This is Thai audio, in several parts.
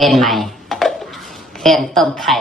เล่นใหม่ เครื่องต้มไข่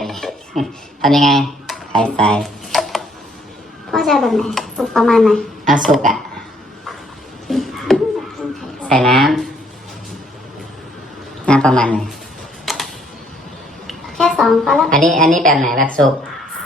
ทำยังไง ไข่ใส่พ่อจะแบบไหนสุกประมาณไหนเอาสุกอะใส่น้ำ น้ำประมาณไหนแค่สองก็แล้วอันนี้ อันนี้แบบไหนแบบสุก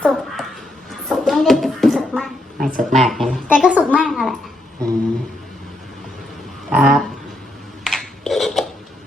สุก สุกไม่ได้สุกมาก ไม่สุกมากใช่ไหมแต่ก็สุกมากอะแหละ อืม ครับ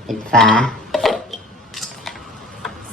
ปิดฝา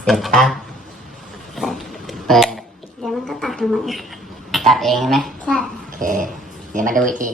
เสร็จปั๊บเปิดเดี๋ยวมันก็ตัดออกมาอีกตัดเองใช่ไหมใช่โอเค เดี๋ยวมาดูอีกที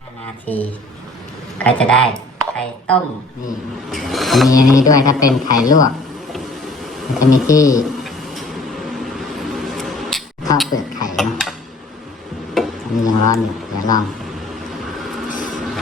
ห้านาที ก็จะได้ไข่ต้มนี่มีอันนี้ด้วยถ้าเป็นไข่ลวก มันจะมีที่ทอดเปลือกไข่เนาะอันนี้ยังร้อนอยู่เดี๋ยวลอง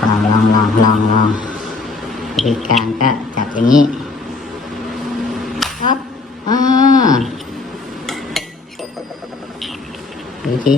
ลองลองลองลองลองวิธีการก็จับอย่างนี้ ครับ อ่าดูที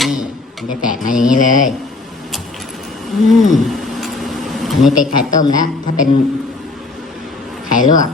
นี่มันจะแตกมาอย่างนี้เลย อืมอันนี้เป็นไข่ต้มนะถ้าเป็นไข่ลวก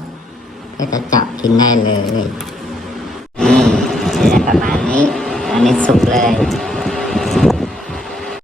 ก็จะจาะกินได้เลย นี่จะประมาณนี้ อันนี้สุกเลย